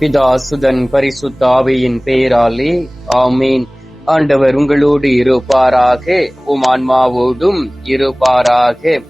பிதா சுதன் பரிசுத்த ஆவியின் பெயராலே ஆமீன். ஆண்டவர் உங்களோடு இருப்பாராக. உம் ஆன்மாவோடும் இருப்பாராக.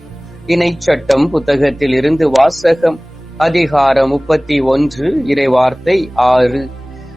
இணைச்சட்டம் புத்தகத்தில் இருந்து வாசகம் அதிகாரம் முப்பத்தி ஒன்று இறைவார்த்தை ஆறு.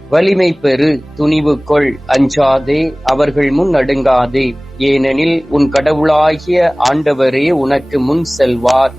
வலிமை பெறு துணிவு கொள் அஞ்சாதே அவர்கள் முன் அடுங்காதே ஏனெனில் உன் கடவுளாகிய ஆண்டவரே உனக்கு முன் செல்வார்.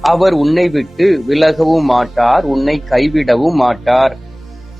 அவர் உன்னை விட்டு விலகவும் மாட்டார் உன்னை கைவிடவும் மாட்டார்.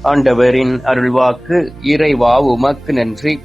ஆண்டவரின் அருள்வாக்கு இறைவா உமக்கு நன்றி.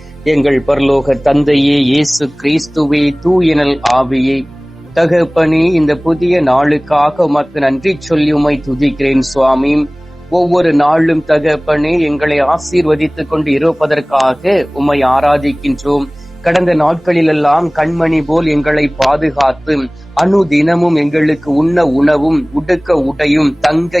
எங்கள் பரலோக தந்தையே இயேசு கிறிஸ்துவே தூயனல் ஆவியே. தகப்பனே இந்த புதிய நாளுக்காக உமக்கு நன்றி சொல்லி உமை துதிக்கிறேன் சுவாமி. ஒவ்வொரு நாளும் தகப்பனே எங்களை ஆசீர்வதித்துக் கொண்டு இருப்பதற்காக உம்மை ஆராதிக்கின்றோம். கடந்த நாட்களிலெல்லாம் கண்மணி போல் எங்களை பாதுகாத்து அணு தினமும் எங்களுக்கு உண்ண உணவும் உடுக்க உடையும் தங்க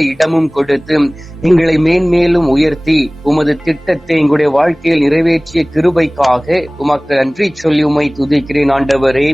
இடமும் கொடுத்து எங்களை மேன்மேலும் உயர்த்தி உமது திட்டத்தை எங்களுடைய வாழ்க்கையில் நிறைவேற்றிய கிருபைக்காக உமக்கு நன்றி சொல்லி உமை துதிக்கிறேன் ஆண்டவரே.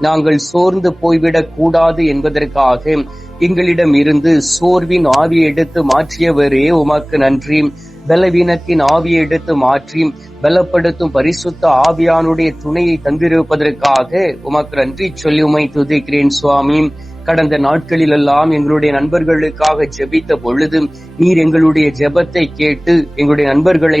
நாங்கள் சோர்ந்து போய்விடக் கூடாது என்பதற்காக எங்களிடம் இருந்து சோர்வின் ஆவியை எடுத்து மாற்றியவரே உமக்கு நன்றி. பலவீனத்தின் ஆவியை எடுத்து மாற்றி பலப்படுத்தும் பரிசுத்த ஆவியானுடைய துணையை தந்திருப்பதற்காக உமக்கு நன்றி சொல்லி உமை துதிக்கிறேன் சுவாமி. கடந்த நாட்களிலெல்லாம் எங்களுடைய நண்பர்களுக்காக ஜெபித்த பொழுது நீர் எங்களுடைய ஜெபத்தை கேட்டு எங்களுடைய நண்பர்களை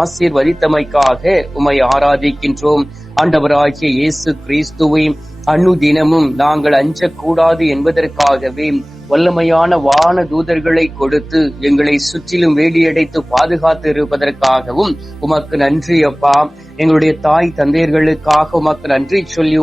ஆசீர்வதித்தமைக்காக உமை ஆராதிக்கின்றோம். ஆண்டவராகிய இயேசு கிறிஸ்துவை அனுதினமும் நாங்கள் அஞ்சக்கூடாது என்பதற்காகவே வல்லமையான வான தூதர்களை கொடுத்து எங்களை சுற்றிலும் வேலியடைத்து பாதுகாத்து இருப்பதற்காகவும் உமக்கு நன்றி அப்பா. எங்களுடைய தாய் தந்தையர்களுக்காக உமக்கு நன்றி சொல்லி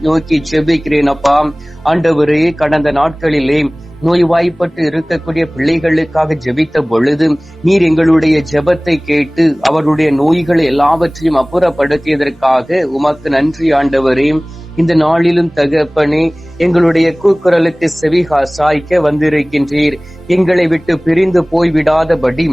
நோக்கி செபிக்கிறேன் அப்பா. ஆண்டவரே கடந்த நாட்களிலே நோய்வாய்ப்பட்டு இருக்கக்கூடிய பிள்ளைகளுக்காக ஜெபித்த பொழுது நீர் எங்களுடைய ஜெபத்தை கேட்டு அவருடைய நோய்களை எல்லாவற்றையும் அப்புறப்படுத்தியதற்காக உமக்கு நன்றி ஆண்டவரே. இந்த நாளிலும் தகப்பனே எங்களுடைய கூக்குரலுக்கு செவிகா சாய்க்க வந்திருக்கின்றீர். எங்களை விட்டு பிரிந்து போய்விடாதபடி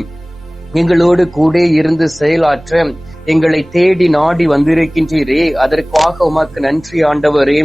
எங்களோடு கூட இருந்து செயலாற்ற எங்களை தேடி நாடி வந்திருக்கின்றீரே. அதற்காக உமக்கு நன்றி ஆண்டவரே.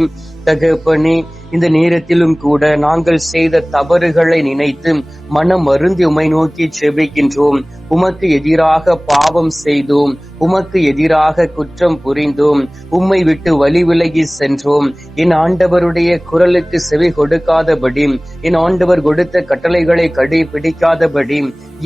தகப்பனே இந்த நேரத்திலும் கூட நாங்கள் செய்த தவறுகளை நினைத்து மனம் வருந்தி உமை நோக்கி செபிக்கின்றோம். உமக்கு எதிராக பாவம் செய்தோம். உமக்கு எதிராக குற்றம் புரிந்தோம். உம்மை விட்டு வழி விலகி சென்றோம். என் ஆண்டவருடைய குரலுக்கு செவி கொடுக்காதபடி என் ஆண்டவர் கொடுத்த கட்டளைகளை கடைபிடிக்காதபடி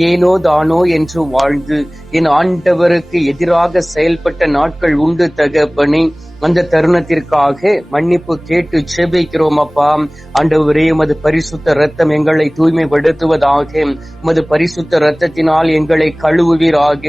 ஏனோ தானோ என்று வாழ்ந்து என் ஆண்டவருக்கு எதிராக செயல்பட்ட நாட்கள் உண்டு தகப்பனே. அந்த தருணத்திற்காக மன்னிப்பு கேட்டு செபிக்கிறோம் அப்பா ஆண்டவரே உமது பரிசுத்த ரத்தம் எங்களை தூய்மைப்படுத்துவதாக. உமது பரிசுத்த ரத்தத்தினால் எங்களை கழுவுவீராக.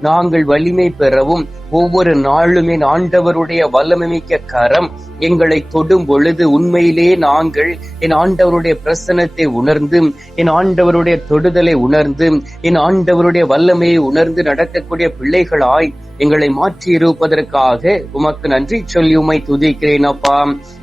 நாங்கள் வலிமை பெறவும் ஒவ்வொரு நாளுமே ஆண்டவருடைய வல்லமை மிக்க கரம் எங்களை தொடும் பொழுது உண்மையிலே நாங்கள் என் ஆண்டவருடைய பிரசனத்தை உணர்ந்து என் ஆண்டவருடைய தொடுதலை உணர்ந்து என் ஆண்டவருடைய வல்லமையை உணர்ந்து நடக்கக்கூடிய பிள்ளைகளாய் எங்களை மாற்றி இருப்பதற்காக உமக்கு நன்றி சொல்லி உமை துதிக்கிறேன் அப்பா.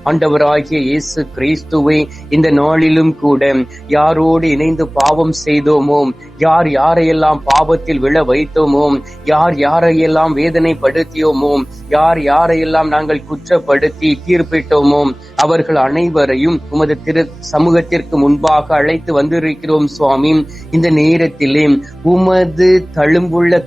ஆண்டவராகிய இயேசு கிறிஸ்துவை இந்த நாளிலும் கூட யாரோடு இணைந்து பாவம் செய்தோமோ யார் யாரையெல்லாம் பாவத்தில் விழ வைத்தோமோ யார் யாரையெல்லாம் வேதனைப்படுத்தியோமோ யார் யாரையெல்லாம் நாங்கள் குற்றப்படுத்தி தீர்ப்பிட்டோமோ அவர்கள் அனைவரையும் உமது திரு சமூகத்திற்கு முன்பாக அழைத்து வந்திருக்கிறோம் சுவாமி. இந்த நேரத்திலே உமது தழும்புள்ள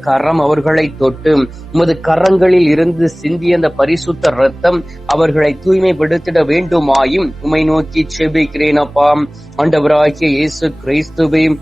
கரம் அவர்களை தொட்டு உமது கரங்களில் இருந்து சிந்திய அந்த பரிசுத்த ரத்தம் அவர்களை தூய்மைப்படுத்திட வேண்டுமாயும் உமை நோக்கி செபிக்கிறேன் அப்பா. ஆண்டவராகிய இயேசு கிறிஸ்துவையும்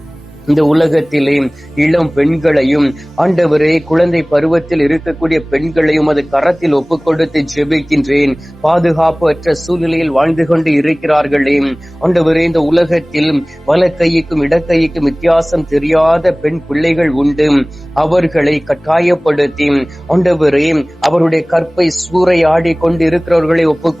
இந்த உலகத்திலே இளம் பெண்களையும் ஆண்டவரே குழந்தை பருவத்தில் இருக்கக்கூடிய பெண்களையும் அது கரத்தில் ஒப்பு கொடுத்து ஜெபிக்கின்றேன். பாதுகாப்பு அற்ற சூழ்நிலையில் வாழ்ந்து கொண்டு இருக்கிறார்களே. ஆண்டவரே இந்த உலகத்தில் வலக்கைக்கும் இடக்கைக்கும் வித்தியாசம் தெரியாத பெண் பிள்ளைகள் உண்டு. அவர்களை கட்டாயப்படுத்தி ஆண்டவரே அவருடைய கற்பை சூறையாடி கொண்டு இருக்கிறவர்களை ஒப்புக்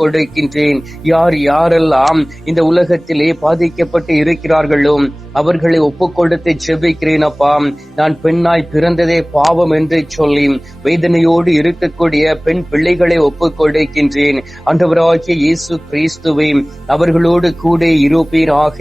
கொடுக்கின்றேன் யார் யாரெல்லாம் இந்த உலகத்திலே பாதிக்கப்பட்டு இருக்கிறார்களோ அவர்களை ஒப்புக்கொள் உம்மிடத்தை செபிக்கிறேன் அப்பா நான் பெண்ணாய் பிறந்ததே பாவம் என்று சொல்லி வேதனையோடு இருக்கக்கூடிய பெண் பிள்ளைகளை ஒப்புக் கொடுக்கின்றேன். அன்றவராகிய இயேசு கிறிஸ்துவை அவர்களோடு கூட இருப்பீராக.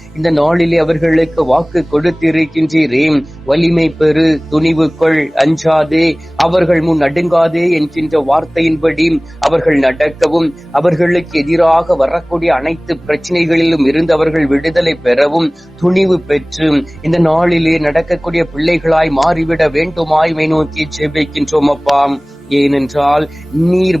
இந்த நாளிலே அவர்களுக்கு வாக்கு கொடுத்திருக்கின்றீரே. வலிமை பெறு துணிவு கொள் அஞ்சாதே. அவர்கள் முன் நடுங்காதே என்கின்ற வார்த்தையின்படி அவர்கள் நடக்கவும் அவர்களுக்கு எதிராக வரக்கூடிய அனைத்து பிரச்சனைகளிலும் இருந்து அவர்கள் விடுதலை பெறவும் துணிவு பெற்று இந்த நாளிலே நடக்கக்கூடிய பிள்ளைகளாய் மாறிவிட வேண்டுமாய் நோக்கி ஜெபிக்கின்றோம் அப்பா. ஏனென்றால் நீர்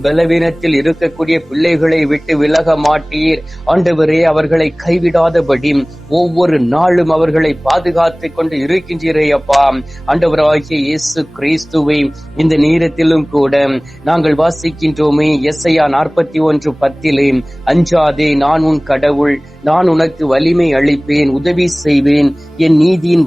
பலவீனத்தில் இருக்கக்கூடிய பிள்ளைகளை விட்டு விலக மாட்டீர். ஆண்டவரே அவர்களை கைவிடாதபடி ஒவ்வொரு நாளும் அவர்களை பாதுகாத்துக் கொண்டு இருக்கின்றீரே அப்பா. ஆண்டவராகிய இயேசு கிறிஸ்துவை இந்த நேரத்திலும் கூட நாங்கள் வாசிக்கின்றோமே. எஸ்ஐயா நாற்பத்தி ஒன்று பத்திலே அஞ்சாதே நான் உன் கடவுள் நான் உனக்கு வலிமை அளிப்பேன் உதவி செய்வேன். என் நீதியின்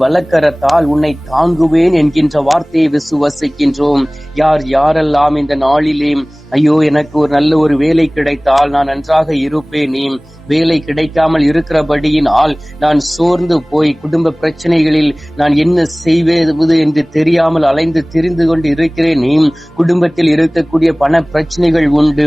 வழக்கரத்தால் உன்னை தாங்குவேன் என்கின்ற வார்த்தையை விசுவசிக்கின்றோம். யார் யாரெல்லாம் இந்த நாளிலே ஐயோ எனக்கு ஒரு நல்ல ஒரு வேலை கிடைத்தால் நான் நன்றாக இருப்பேனே. வேலை கிடைக்காமல் இருக்கிறபடியினால் நான் சோர்ந்து போய் குடும்ப பிரச்சனைகளில் நான் என்ன செய்வது என்று தெரியாமல் அலைந்து திரிந்து கொண்டு இருக்கிறேன். குடும்பத்தில் இருக்கக்கூடிய பண பிரச்சனைகள் உண்டு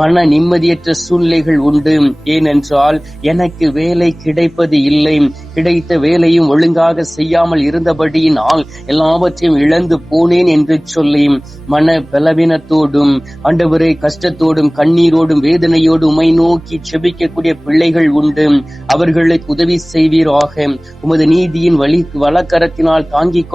மன நிம்மதியற்ற சூழ்நிலைகள் உண்டு. ஏனென்றால் எனக்கு வேலை கிடைப்பது இல்லை. கிடைத்த வேலையும் ஒழுங்காக செய்யாமல் இருந்தபடியினால் எல்லாவற்றையும் இழந்து போனேன் என்று சொல்லி மன பலவீனத்தோடும் அண்டவரை கஷ்டத்தோடும் கண்ணீரோடும் வேதனையோடும் உமை நோக்கி செபிக்கக்கூடிய பிள்ளைகள் உண்டு. அவர்களுக்கு உதவி செய்வீராக. உமது நீதியின் வழி வழக்கரத்தினால் தாங்கிக்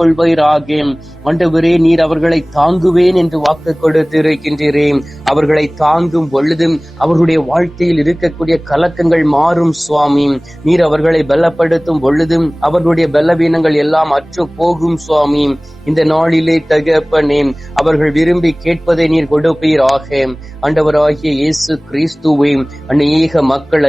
கொள்வீராக. ஆண்டவரே நீர் அவர்களை தாங்குவேன் என்று வாக்கு கொடுத்திருக்கின்றீரே. அவர்களை தாங்கும் பொழுதும் அவர்களுடைய வாழ்க்கையில் இருக்கக்கூடிய கலக்கங்கள் மாறும் சுவாமி. நீர் அவர்களை பலப்படுத்தும் பொழுதும் அவர்களுடைய பலவீனங்கள் எல்லாம் அற்று போகும் சுவாமி. இந்த நாளிலே தகப்பனே அவர்கள் விரும்பி கேட்பதை நீர் கொடுப்பீராக. ஆண்டவராகிய இயேசு கிறிஸ்துவை அநேக மக்கள்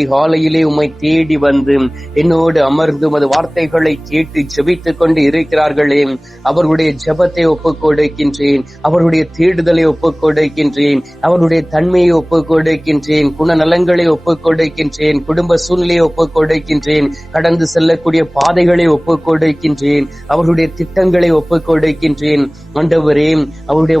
அதிகாலையிலே உம்மை தேடி வந்து என்னோடு அமர்ந்து உமது வார்த்தைகளை கேட்டு ஜெபித்துக் கொண்டு இருக்கிறார்களே. அவர்களுடைய ஜெபத்தை ஒப்புக் கொடுக்கின்றேன். அவருடைய தேடுதலை ஒப்புக் கொடுக்கின்றேன். அவருடைய தன்மையை ஒப்புக் கொடுக்கின்றேன். குணநலங்களை ஒப்புக் கொடுக்கின்றேன். குடும்ப சூழ்நிலையை ஒப்புக் கொடுக்கின்றேன். கடந்து செல்லக்கூடிய பாதைகளை ஒப்புக் கொடுக்கின்றேன். அவருடைய திட்டங்களை ஒப்புக் கொடுக்கின்றேன். ஆண்டவரே அவருடைய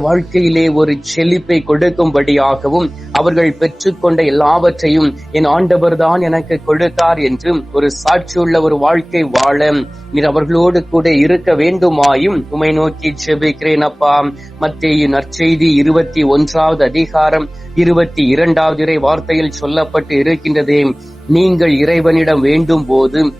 வாழ்க்கையிலே ஒரு செழிப்பை கொடுக்கும்படியாகவும் அவர்கள் பெற்றுக்கொண்ட எல்லாவற்றையும் என் ஆண்டவர் ஆண்டவர்தான் எனக்கு கொடுத்தார் என்று ஒரு சாட்சியுள்ள ஒரு வாழ்க்கை வாழ நீர் அவர்களோடு கூட இருக்க வேண்டுமாயும் உமை நோக்கி செபிக்கிறேன் அப்பா. மத்திய நற்செய்தி இருபத்தி ஒன்றாவது அதிகாரம் இருபத்தி இரண்டாவது இறை வார்த்தையில் சொல்லப்பட்டு இருக்கின்றதே. நீங்கள் இறைவனிடம் வேண்டும் போது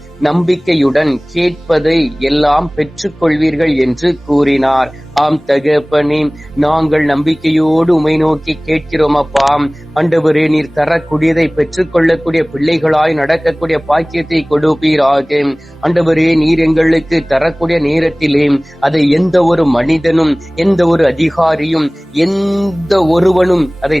நம்பிக்கையுடன் கேட்பதை எல்லாம் பெற்றுக்கொள்வீர்கள் என்று கூறினார். ஆம் தகப்பனே நாங்கள் நம்பிக்கையோடு உமை நோக்கி கேட்கிறோம் அப்பாம் அண்டவரே நீர் தரக்கூடியதை பெற்றுக்கொள்ளக்கூடிய பிள்ளைகளாய் நடக்கக்கூடிய பாக்கியத்தை கொடுப்பீராக. அண்டவரே நீர் எங்களுக்கு தரக்கூடிய நேரத்திலே அதை எந்த ஒரு மனிதனும் எந்த ஒரு அதிகாரியும் எந்த ஒருவனும் அதை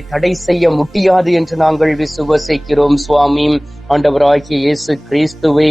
தடை செய்ய முடியாது என்று நாங்கள் விசுவசிக்கிறோம் சுவாமி. ஆண்டவராகிய இயேசு கிறிஸ்துவை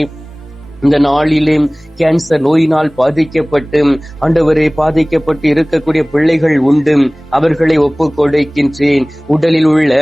இந்த நாளிலே கேன்சர் நோயினால் பாதிக்கப்பட்டு ஆண்டவரே பாதிக்கப்பட்டு இருக்கக்கூடிய பிள்ளைகள் உண்டு. அவர்களை ஒப்புக் கொடுக்கின்றேன் உடலில் உள்ள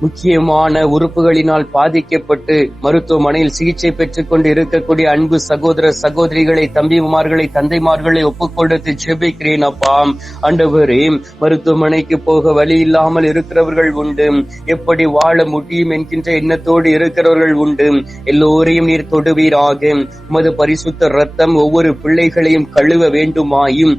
முக்கியமான உறுப்புகளினால் பாதிக்கப்பட்டு மருத்துவமனையில் சிகிச்சை பெற்றுக் கொண்டு இருக்கக்கூடிய அன்பு சகோதர சகோதரிகளை தம்பிமார்களை தந்தைமார்களை ஒப்புக்கொடுத்து செபிக்கிறேன் அப்பா. ஆண்டவரே மருத்துவமனைக்கு போக வழி இல்லாமல் இருக்கிறவர்கள் உண்டு. எப்படி வாழ முடியும் என்கின்ற எண்ணத்தோடு இருக்கிறவர்கள் உண்டு. எல்லோரையும் நீர் தொடுவீராக. உமது பரிசுத்த தம் ஒவ்வொரு பிள்ளைகளையும் கழுவ வேண்டுமாயும்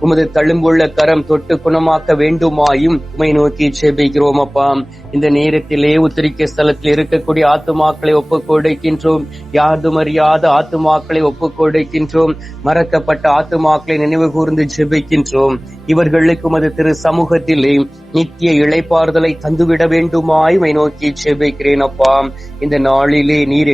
உமது தழும்புள்ள கரம் தொட்டு குணமாக்க வேண்டுமாயும் உமை நோக்கி செபிக்கிறோம் அப்பா. இந்த நேரத்திலே உத்திரிக்க ஸ்தலத்தில் இருக்கக்கூடிய ஆத்துமாக்களை ஒப்புக் கொடுக்கின்றோம். யாதும் அறியாத ஆத்துமாக்களை ஒப்புக் கொடுக்கின்றோம். மறக்கப்பட்ட ஆத்துமாக்களை நினைவு கூர்ந்து ஜெபிக்கின்றோம் இவர்களுக்கு உமது திரு சமூகத்திலே நித்திய இழைப்பாறுதலை தந்துவிட வேண்டுமாய் மை நோக்கி ஜெபிக்கிறேன் அப்பா. இந்த நாளிலே நீர்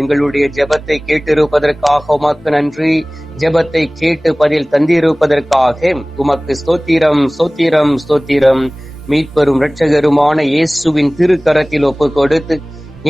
எங்களுடைய ஜெபத்தை கேட்டிருப்பதற்காக உமக்கு நன்றி. ஜெபத்தை கேட்டு பதில் தந்திருப்பதற்காக உமக்கு ஸ்தோத்திரம் ஸ்தோத்திரம் ஸ்தோத்திரம். மீட்பெரும் இரட்சகருமான இயேசுவின் திருக்கரத்தில் ஒப்பு கொடுத்து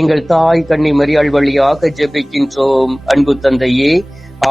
எங்கள் தாய் கண்ணி மரியாள் வழியாக ஜெபிக்கின்றோம். அன்பு தந்தையே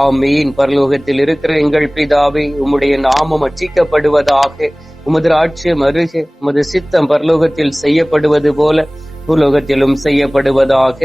ஆமீன். பரலோகத்தில் இருக்கிற எங்கள் பிதாவை உம்முடைய நாமம் அச்சிக்கப்படுவதாக உமது ராட்சியம் அருகே உமது சித்தம் பரலோகத்தில் செய்யப்படுவது போல பூலோகத்திலும் செய்யப்படுவதாக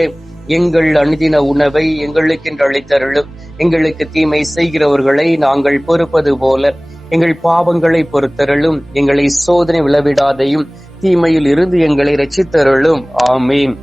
எங்கள் அனுதின உணவை எங்களுக்கென்று அளித்தருளும். எங்களுக்கு தீமை செய்கிறவர்களை நாங்கள் பொறுப்பது போல எங்கள் பாவங்களை பொறுத்தருளும் எங்களை சோதனை விளவிடாதையும் தீமையில் இருந்து எங்களை ரசித்தருளும் ஆமீன்.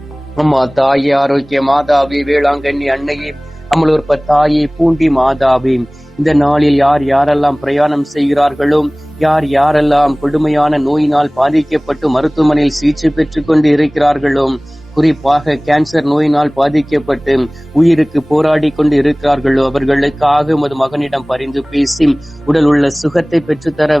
அம்மா தாயே ஆரோக்கிய மாதாவி வேளாங்கண்ணி அன்னையே அமலூர்ப தாயே பூண்டி மாதாவி இந்த நாளில் யார் யாரெல்லாம் பிரயாணம் செய்கிறார்களோ யார் யாரெல்லாம் கொடுமையான நோயினால் பாதிக்கப்பட்டு மருத்துவமனையில் சிகிச்சை பெற்றுக் கொண்டு இருக்கிறார்களோ குறிப்பாக கேன்சர் நோயினால் பாதிக்கப்பட்டு உயிருக்கு போராடி கொண்டு இருக்கிறார்களோ அவர்களுக்காக உமது மகனிடம் பரிந்து பேசி உடல் உள்ள சுகத்தை பெற்றுத்தர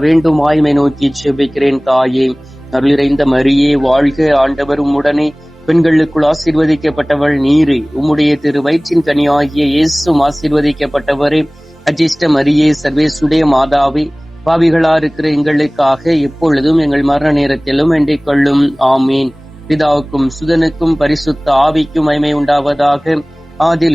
வேண்டும் ஆய்மை நோக்கி செபிக்கிறேன் தாயே. அருளிறைந்த மரியே வாழ்க ஆண்டவரும் உடனே பெண்களுக்குள் ஆசீர்வதிக்கப்பட்டவள் நீரே. உம்முடைய திரு வயிற்றின் கனியாகிய இயேசும் ஆசீர்வதிக்கப்பட்டவரே. அஜிஷ்ட மரியே சர்வேசுடைய மாதாவே. பாவிகளா இருக்கிற எங்களுக்காக எப்பொழுதும் எங்கள் மரண நேரத்திலும் வேண்டிக் கொள்ளும். ஆமீன். பிதாவுக்கும் சுதனுக்கும் பரிசுத்த ஆவிக்கும் மைமை உண்டாவதாக. ஆதில்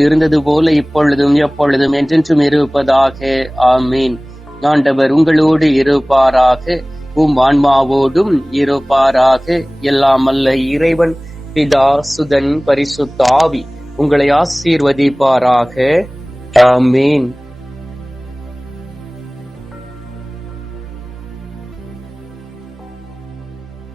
இருந்தது போல இப்பொழுதும் எப்பொழுதும் என்றென்றும் இருப்பதாக. ஆமீன். ஆண்டவர் உங்களோடு இருப்பாராக. உம் ஆன்மாவோடும் இருப்பாராக. எல்லாம் அல்ல இறைவன் பிதா சுதன் பரிசுத்த ஆவி. உங்களை ஆசீர்வதிப்பாராக. ஆமீன்.